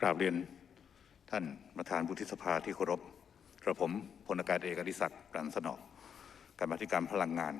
กราบเรียนท่านประธานวุฒิสภาที่เคารพกระผมพลอากาศเอกอดิศักดิ์รันสนอกกรรมธิการพลังงาน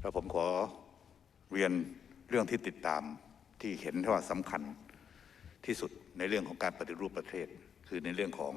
และผมขอเรียนเรื่องที่ติดตามที่เห็นว่าสำคัญที่สุดในเรื่องของการปฏิรูปประเทศ คือในเรื่องของ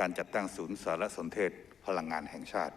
การจัดตั้งศูนย์สารสนเทศ พลังงานแห่งชาติ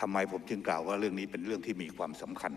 ทำไมผมจึงกล่าวว่าเรื่องนี้เป็นเรื่องที่มีความสำคัญ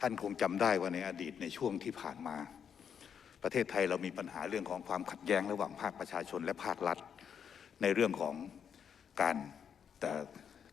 ท่านคงจำได้ว่าในอดีตในช่วงที่ผ่านมา ประเทศไทยเรามีปัญหาเรื่องของความขัดแย้งระหว่างภาคประชาชนและภาครัฐ ในเรื่องของการแต่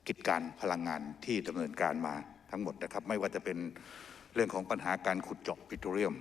กิจการพลังงานที่ดำเนินการมาทั้งหมดนะครับ ไม่ว่าจะเป็นเรื่องของปัญหาการขุดเจาะปิโตรเลียม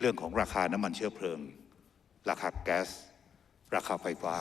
เรื่องของราคาน้ำมันเชื้อเพลิง ราคาแก๊ส ราคาไฟฟ้า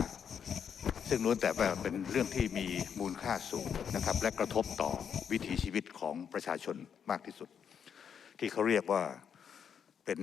ซึ่งล้วนแต่เป็นเรื่องที่มีมูลค่าสูงนะครับ และกระทบต่อวิถีชีวิตของประชาชนมากที่สุด ที่เขาเรียกว่าเป็น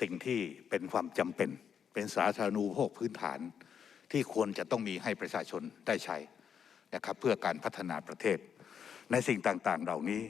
สิ่งที่เป็นความจำเป็น เป็นสาธารณูปโภคพื้นฐานที่ควรจะต้องมีให้ประชาชนได้ใช้นะครับเพื่อการพัฒนาประเทศ ในสิ่งต่างๆ เหล่านี้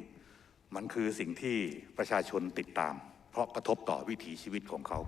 มันคือสิ่งที่ประชาชนติดตาม เพราะกระทบต่อวิถีชีวิตของเขา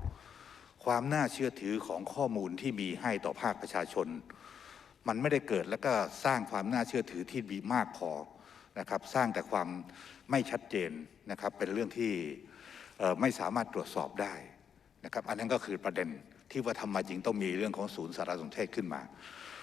ความน่าเชื่อถือของข้อมูลที่มีให้ต่อภาคประชาชน มันไม่ได้เกิดแล้วก็สร้างความน่าเชื่อถือที่มีมากพอนะครับ สร้างแต่ความไม่ชัดเจนนะครับเป็นเรื่องที่ ไม่สามารถตรวจสอบได้นะครับอันนั้นก็คือประเด็นที่ว่าทำไมจึงต้องมีเรื่องของศูนย์สารสนเทศขึ้นมา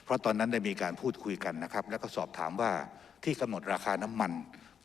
เพราะตอนนั้นได้มีการพูดคุยกันนะครับ แล้วก็สอบถามว่าที่กำหนดราคาน้ำมัน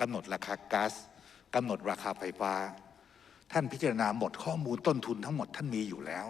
กำหนดราคาก๊าซกำหนดราคาไฟฟ้า ท่านพิจารณาหมดข้อมูลต้นทุนทั้งหมดท่านมีอยู่แล้ว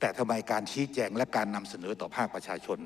แต่ทำไมการชี้แจงและการนำเสนอต่อภาคประชาชน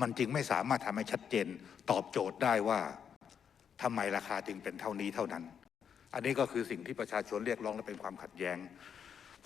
มันจึงไม่สามารถทำให้ชัดเจนตอบโจทย์ได้ว่าทำไมราคาจึงเป็นเท่านี้เท่านั้น อันนี้ก็คือสิ่งที่ประชาชนเรียกร้องและเป็นความขัดแย้ง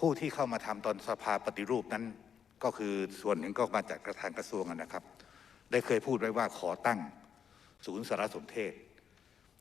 ผู้ที่เข้ามาทำตอนสภาปฏิรูปนั้น ก็คือส่วนหนึ่งก็มาจากกระทางกระทรวงนะครับ ได้เคยพูดไว้ว่าขอตั้งศูนย์สารสนเทศ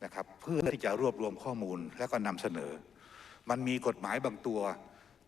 นะครับเพื่อที่จะรวบรวมข้อมูลและก็นำเสนอ มันมีกฎหมายบางตัว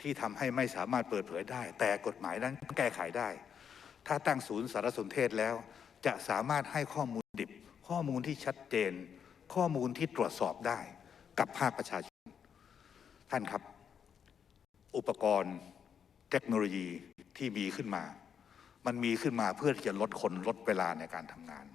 ที่ทำให้ไม่สามารถเปิดเผยได้ แต่กฎหมายนั้นแก้ไขได้ ถ้าตั้งศูนย์สารสนเทศแล้ว จะสามารถให้ข้อมูลดิบ ข้อมูลที่ชัดเจน ข้อมูลที่ตรวจสอบได้ กับภาคประชาชน ท่านครับ อุปกรณ์เทคโนโลยีที่มีขึ้นมา มันมีขึ้นมาเพื่อที่จะลดคนลดเวลาในการทำงาน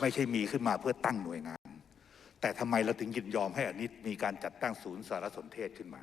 ไม่ใช่มีขึ้นมาเพื่อตั้งหน่วยงาน แต่ทำไมเราถึงยินยอมให้อันนี้มีการจัดตั้งศูนย์สารสนเทศขึ้นมา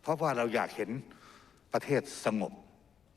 เพราะว่าเราอยากเห็นประเทศสงบ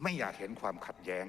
ไม่อยากเห็นความขัดแย้ง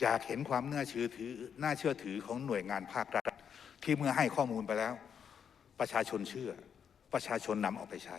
อยากเห็นความน่าเชื่อถือน่าเชื่อถือของหน่วยงานภาครัฐที่เมื่อให้ข้อมูลไปแล้ว ประชาชนเชื่อ ประชาชนนำเอาไปใช้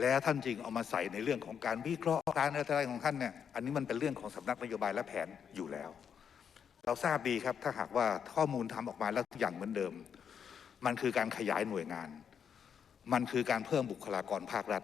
แล้วท่านจริงเอามาใส่ในเรื่องของการวิเคราะห์การอะไรของท่านเนี่ยอันนี้มันเป็นเรื่องของสำนักนโยบายและแผนอยู่แล้ว เราทราบดีครับถ้าหากว่าข้อมูลทำออกมาแล้วทุกอย่างเหมือนเดิม มันคือการขยายหน่วยงาน มันคือการเพิ่มบุคลากรภาครัฐ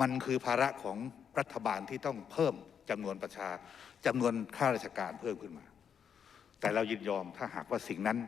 มันคือภาระของรัฐบาลที่ต้องเพิ่มจำนวนประชาจำนวนข้าราชการเพิ่มขึ้นมา แต่เรายินยอมถ้าหากว่าสิ่งนั้น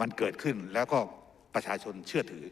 มันเกิดขึ้นแล้วก็ ประชาชนเชื่อถือ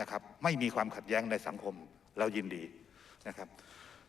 นะครับ ไม่มีความขัดแย้งในสังคมเรายินดีนะครับ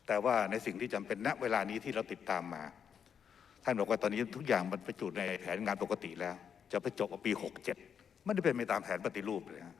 แต่ว่าในสิ่งที่จำเป็นณเวลานี้ที่เราติดตามมา ท่านบอกว่าตอนนี้ทุกอย่างมันประจุในแผนงานปกติแล้ว จะไปจบปี 67 ไม่ได้เป็นไปตามแผนปฏิรูปเลยฮะ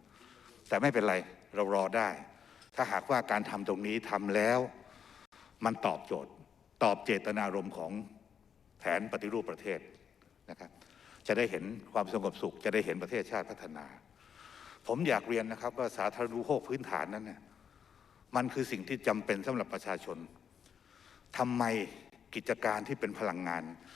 แต่ไม่เป็นไรเรารอได้ ถ้าหากว่าการทำตรงนี้ทำแล้ว มันตอบโจทย์ ตอบเจตนารมณ์ของแผนปฏิรูปประเทศนะครับจะได้เห็นความสงบสุข จะได้เห็นประเทศชาติพัฒนา ผมอยากเรียนนะครับว่าสาธารณูปโภคพื้นฐานนั้นเนี่ยมันคือสิ่งที่จำเป็นสำหรับประชาชนทำไมกิจการที่เป็นพลังงาน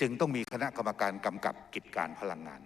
จึงต้องมีคณะกรรมการกำกับกิจการพลังงาน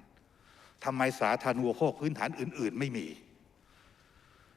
ทำไมสาธารณูปโภคพื้นฐานอื่น ๆ ไม่มี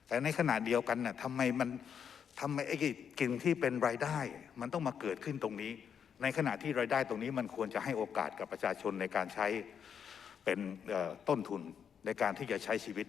แต่ในขณะเดียวกันน่ะทำไมมันทำไมไอ้กิ่งที่เป็นรายได้ มันต้องมาเกิดขึ้นตรงนี้ ในขณะที่รายได้ตรงนี้มันควรจะให้โอกาสกับประชาชนในการใช้เป็นต้นทุนในการที่จะใช้ชีวิต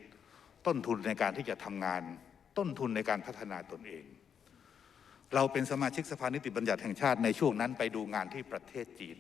ต้นทุนในการที่จะทำงาน ต้นทุนในการพัฒนาตนเอง เราเป็นสมาชิกสภานิติบัญญัติแห่งชาติในช่วงนั้นไปดูงานที่ประเทศจีน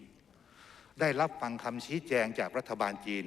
ได้รับฟังคำชี้แจงจากรัฐบาลจีน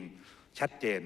ชัดเจน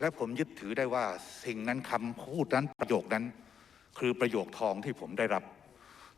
และผมยึดถือได้ว่าสิ่งนั้นคำพูดนั้นประโยคนั้น คือประโยคทองที่ผมได้รับ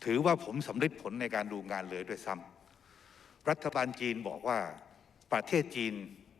ถือว่าผมสำเร็จผลในการดูงานเลยด้วยซ้ำรัฐบาลจีนบอกว่าประเทศจีน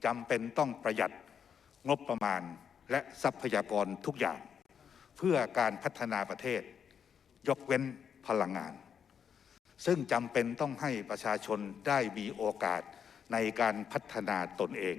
จำเป็นต้องประหยัดงบประมาณ และทรัพยากรทุกอย่าง เพื่อการพัฒนาประเทศ ยกเว้นพลังงาน ซึ่งจำเป็นต้องให้ประชาชนได้มีโอกาสในการพัฒนาตนเอง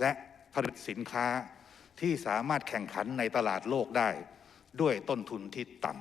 และผลิตสินค้าที่สามารถแข่งขันในตลาดโลกได้ ด้วยต้นทุนที่ต่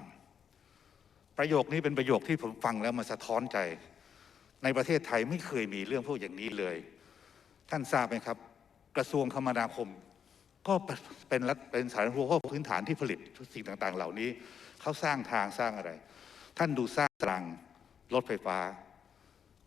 ำประโยคนี้เป็นประโยคที่ผมฟังแล้วมันสะท้อนใจ ในประเทศไทยไม่เคยมีเรื่องพวกอย่างนี้เลย ท่านทราบไหมครับ กระทรวงคมนาคม ก็เป็นเป็นสารณูปโภคพื้นฐานที่ผลิตสิ่งต่างๆ เหล่านี้เขาสร้างทางสร้างอะไร ท่านดูสร้างตรังรถไฟฟ้า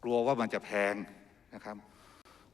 กลัวว่ามันจะแพงนะครับ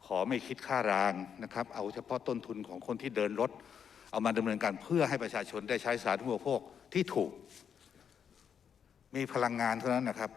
ขอไม่คิดค่ารางนะครับ เอาเฉพาะต้นทุนของคนที่เดินรถ เอามาดำเนินการเพื่อให้ประชาชนได้ใช้สารณูปโภคที่ถูก มีพลังงานเท่านั้นนะครับ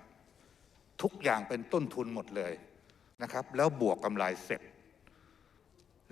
ทุกอย่างเป็นต้นทุนหมดเลยนะครับ แล้วบวกกำไรเสร็จ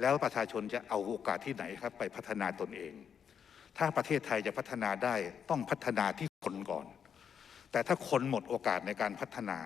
แล้วประชาชนจะเอาโอกาสที่ไหนครับไปพัฒนาตนเอง ถ้าประเทศไทยจะพัฒนาได้ต้องพัฒนาที่คนก่อน แต่ถ้าคนหมดโอกาสในการพัฒนา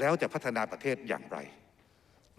แล้วจะพัฒนาประเทศอย่างไร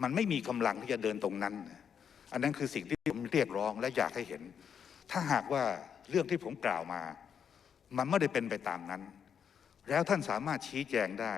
มันไม่มีกำลังที่จะเดินตรงนั้น อันนั้นคือสิ่งที่ผมเรียกร้องและอยากให้เห็น ถ้าหากว่าเรื่องที่ผมกล่าวมา มันไม่ได้เป็นไปตามนั้น แล้วท่านสามารถชี้แจงได้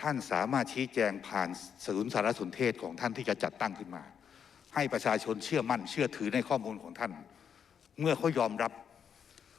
ท่านสามารถชี้แจงผ่านศูนย์สารสนเทศของท่านที่จะจัดตั้งขึ้นมา ให้ประชาชนเชื่อมั่น เชื่อถือในข้อมูลของท่าน เมื่อเขายอมรับ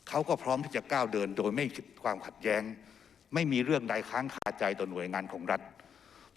เขาก็พร้อมที่จะก้าวเดิน โดยไม่คิดความขัดแย้ง ไม่มีเรื่องใดค้างคาใจต่อหน่วยงานของรัฐ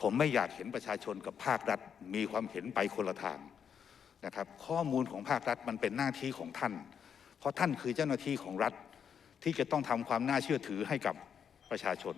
ผมไม่อยากเห็นประชาชนกับภาครัฐ มีความเห็นไปคนละทางนะครับ ข้อมูลของภาครัฐมันเป็นหน้าที่ของท่าน เพราะท่านคือเจ้าหน้าที่ของรัฐที่จะต้องทำความน่าเชื่อถือให้กับประชาชน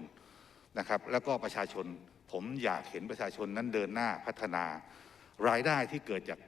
นะครับ แล้วก็ประชาชนผมอยากเห็นประชาชนนั้นเดินหน้าพัฒนา รายได้ที่เกิดจาก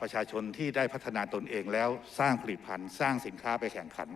ประชาชนที่ได้พัฒนาตนเองแล้วสร้างผลิตภัณฑ์ สร้างสินค้าไปแข่งขัน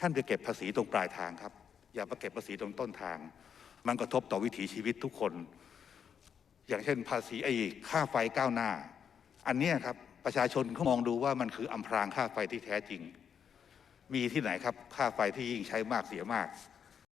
ท่านไปเก็บภาษีตรงปลายทางครับ อย่ามาเก็บภาษีตรงต้นทาง มันกระทบต่อวิถีชีวิตทุกคน อย่างเช่น ภาษีไอ้ค่าไฟก้าวหน้า อันนี้ครับประชาชนเขามองดูว่ามันคืออำพรางค่าไฟที่แท้จริง มีที่ไหนครับค่าไฟที่ยิ่งใช้มากเสียมาก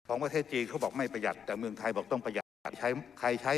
ของประเทศจีนเขาบอกไม่ประหยัดแต่เมืองไทยบอกต้องประหยัดใช้ใครใช้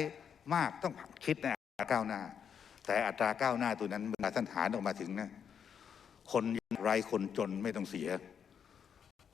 มากต้องคิดนอัตรา ก้าวหน้า แต่อัตราก้าวหน้าตัวนั้นเวลาท่านหารออกมาถึงนะคนไร้คนจนไม่ต้องเสีย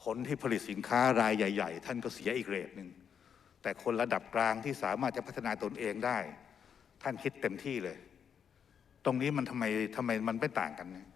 คนที่ผลิตสินค้ารายใหญ่ ๆ ท่านก็เสียอีกเรทหนึ่งแต่คนระดับกลางที่สามารถจะพัฒนาตนเองได้ ท่านคิดเต็มที่เลย ตรงนี้มันทำไมทำไมมันไม่ต่างกันนะ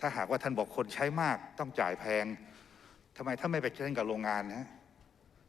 ถ้าหากว่าท่านบอกคนใช้มากต้องจ่ายแพงทำไมท่านไม่ไปเช่นกับโรงงานนะ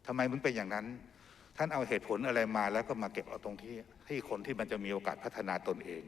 ทำไมมันเป็นอย่างนั้น ท่านเอาเหตุผลอะไรมาแล้วก็มาเก็บเอาตรงที่ที่คนที่มันจะมีโอกาสพัฒนาตนเอง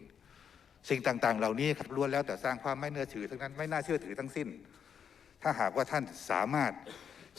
สิ่งต่างๆ เหล่านี้ครับล้วนแล้วแต่สร้างความไม่เน่าถือทั้งนั้นไม่น่าเชื่อถือทั้งสิ้น ถ้าหากว่าท่านสามารถ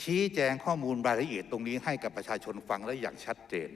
ชี้แจงข้อมูลรายละเอียดตรงนี้ให้กับประชาชนฟังและอย่างชัดเจน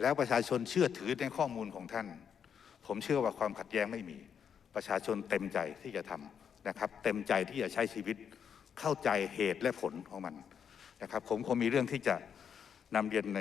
แล้วประชาชนเชื่อถือในข้อมูลของท่าน ผมเชื่อว่าความขัดแย้งไม่มี ประชาชนเต็มใจที่จะทำนะครับ เต็มใจที่จะใช้ชีวิตเข้าใจเหตุและผลของมันนะครับ ผมคงมีเรื่องที่จะ นำเรียนใน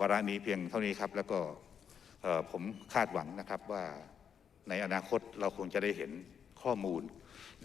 วาระนี้เพียงเท่านี้ครับ แล้วก็ผมคาดหวังนะครับว่าในอนาคตเราคงจะได้เห็นข้อมูล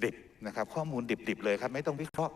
ดิบนะครับ ข้อมูลดิบๆเลยครับ ไม่ต้องวิเคราะห์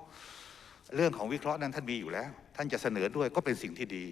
เรื่องของวิเคราะห์นั้นท่านมีอยู่แล้ว ท่านจะเสนอด้วยก็เป็นสิ่งที่ดี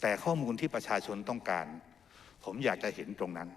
แต่ข้อมูลที่ประชาชนต้องการ ผมอยากจะเห็นตรงนั้น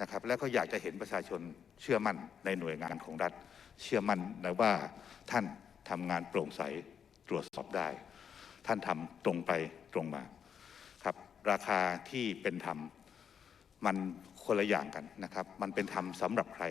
นะครับ แล้วก็อยากจะเห็นประชาชนเชื่อมั่นในหน่วยงานของรัฐ เชื่อมั่นนะว่าท่านทำงานโปร่งใสตรวจสอบได้ ท่านทำตรงไปตรงมาครับราคาที่เป็นธรรมมันคนละอย่างกันนะครับ มันเป็นธรรมสำหรับใคร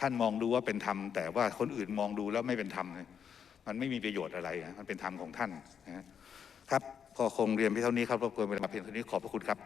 ท่านมองดูว่าเป็นธรรมแต่ว่าคนอื่นมองดูแล้วไม่เป็นธรรมนะมันไม่มีประโยชน์อะไรนะมันเป็นธรรมของท่านนะครับก็คงเรียนไปเท่านี้ครับรบกวนเวลาเพียงเท่านี้ขอบพระคุณครับ